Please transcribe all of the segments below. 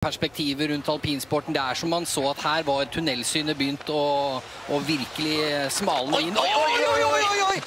perspektivet rundt alpinsporten. Det er som man så at her var tunnelsynet begynt å, å virkelig smalne inn. Oi, oi, oi, oi, oi, oi!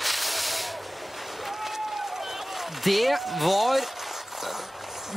Det var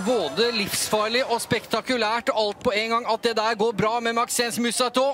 både livsfarlig og spektakulært alt på en gang. At det der går bra med Maxence Musato.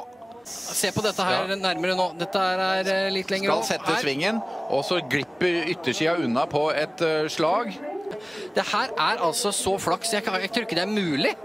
Se på dette her Ja. nærmere nå. Dette her er eh, litt lenger Skal sette Her. svingen, og så glipper yttersida unna på et eh, slag. Det her er altså så flaks. Jeg, kan, jeg tror ikke det er mulig.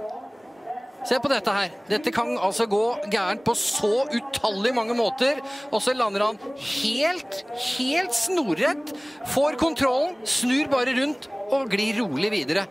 Se på dette her. Dette kan altså gå gærent på så utallig mange måter. Og så lander han helt, helt snorrett. Får kontrollen, snur bare rundt og glir rolig videre.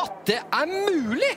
At det er mulig!